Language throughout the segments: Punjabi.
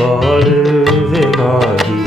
ਬਾਲ ਵੇ ਮਾਹੀ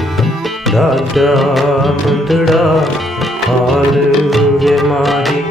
ਦਾਦਾ ਮੰਦੜਾ ਹਾਲ ਵੇ ਮਾਹੀ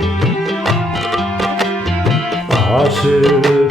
ਆਸ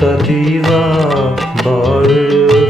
ਦਾ ਦੀਵਾ ਬਾਲ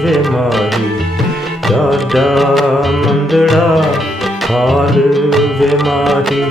ਵੇ ਮਾਹੀ ਦਾਦਾ ਮੰਦੜਾ ਹਾਲ ਵੇ ਮਾਹੀ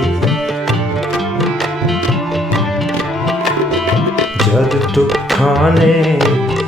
ਜਦ ਦੁੱਖਾਂ ਨੇ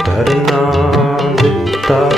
ਧਰਨਾ ਦਿੱਤਾ।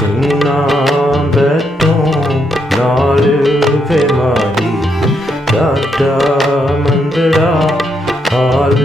ਤੂੰ ਨਾ ਬੈਠੋ ਨਾਲ ਵੇ ਮਾਹੀ ਦਾਦਾ ਮੰਦੜਾ ਹਾਲ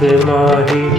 ਵੇ ਮਾਹੀ।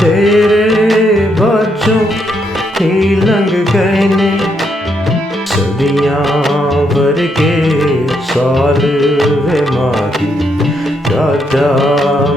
ਤੇਰੇ ਬਾਝੋਂ ਹੀ ਲੰਘ ਗਏ ਨੇ? ਸਦੀਆਂ ਵਰਗੇ ਸਾਲ ਵੇ ਮਾਹੀ। ਦਾਦਾ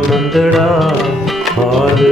ਮੰਦੜਾ ਹਾਲ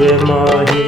ਵੇ ਮਾਹੀ।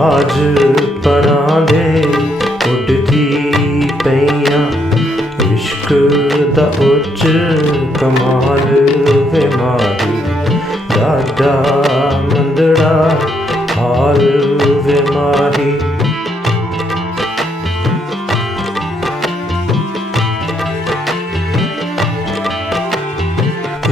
ਆਜ ਪਰਾਂ ਦੇ ਉੱਡਦੀ ਪਈਆਂ, ਇਸ਼ਕ ਦਾ ਉੱਚ ਕਮਾਲ ਵੇ ਮਾਹੀ। ਦਾਦਾ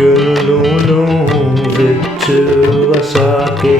ਨੂੰ ਨੂੰ ਵਿੱਚ ਵਸਾ ਕੇ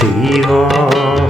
ਦੀਵਾ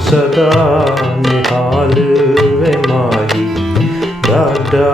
ਸਦਾ ਨਿਹਾਲ ਵੇ ਮਾਹੀ, ਦਾਦਾ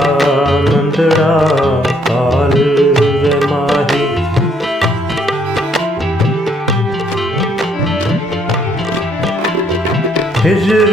ਮੰਦੜਾ ਹਾਲ ਵੇ ਮਾਹੀ। ਹਿਜਰ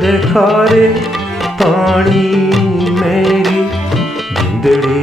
ਦੇ ਖਾਰੇ ਪਾਣੀ ਮੇਰੀ ਜਿੰਦੜੀ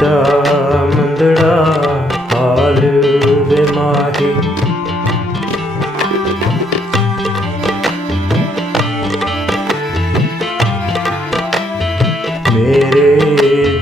ਦਾਦਾ ਮੰਦੜਾ ਹਾਲ ਵੇ ਮਾਹੀ। ਮੇਰੇ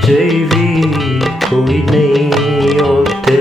ਜੀਵੀ ਕੋਈ ਨਹੀਂ ਹੋਤੇ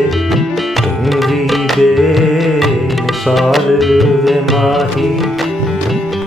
ਤੂੰ ਵੀ ਬੇਮਿਸਾਲ ਵੇ ਮਾਹੀ।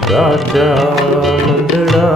ਦਾਦਾ ਮੰਦੜਾ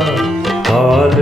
ਹਾਲ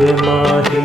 ਵੇ ਮਾਹੀ।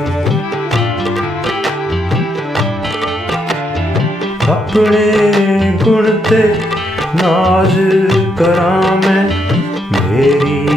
ਆਪਣੇ ਗੁਣ ਤੇ ਨਾਜ਼ ਕਰਾਂ ਮੈਂ। ਮੇਰੀ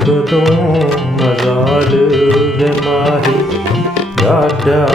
ਕਦੋਂ ਮਜ਼ਾਲ ਵੇ ਮਾਹੀ। ਦਾਦਾ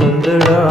ਮੰਦੜਾ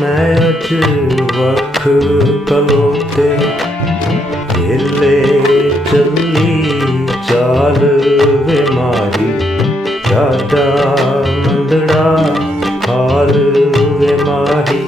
ਮੈਂ ਅੱਜ ਵਖ ਕਲੋਤੇ ਵੇਲੇ ਚੱਲੀ ਚਾਲ ਵੇ ਮਾਹੀ ਦਾਦਾ ਮੰਦੜਾ ਹਾਲ ਵੇ ਮਾਹੀ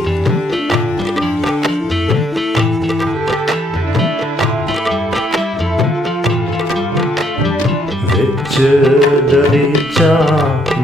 ਵਿੱਚ ਦਰੀਚਾ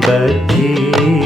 ਬੈਠੀ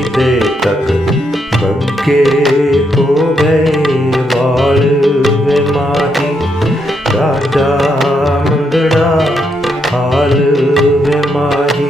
ਬੱਗੇ ਹੋ ਗਏ ਵਾਲ ਵੇ ਮਾਹੀ। ਦਾਦਾ ਮੰਦੜਾ ਹਾਲ ਵੇ ਮਾਹੀ।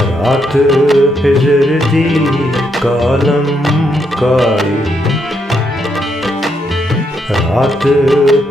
ਰਾਤ ਫਿਜਰ ਦੀ ਰਾਤ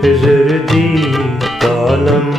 ਫਿਜਰ ਦੀ ਕਾਲਮ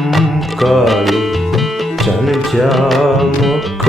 ਕਾਲੀ ਚਨ ਜਾ ਮੁਖ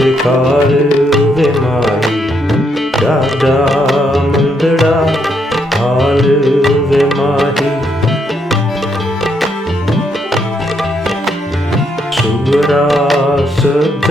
ਵਿਕਾਰ ਵੇ ਮਾਹੀ ਦਾਦਾ ਮੰਦੜਾ ਹਾਲ ਵੇ ਮਾਹੀ ਸੁਗਰਾ ਸਦ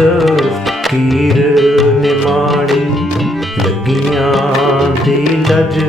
ਕੀਰ ਨਿਮਾਣੀ। ਲੱਗੀਆਂ ਦੀ ਲਜ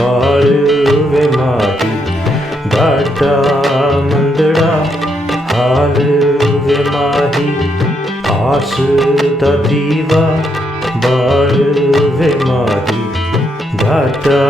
ਪਾਲ ਵੇ ਮਾਹੀ ਦਾਦਾ ਮੰਦੜਾ हालव्य माहि आश्रितदिव बालव्य माहि घाता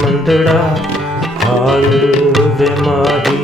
मन्दडा हालव्य माहि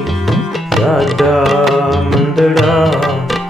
दादा मन्दडा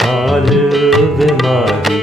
हालव्य माहि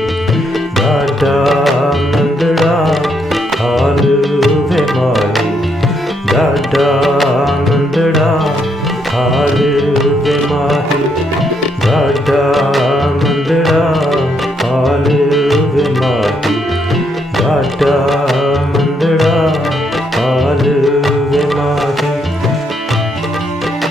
दादा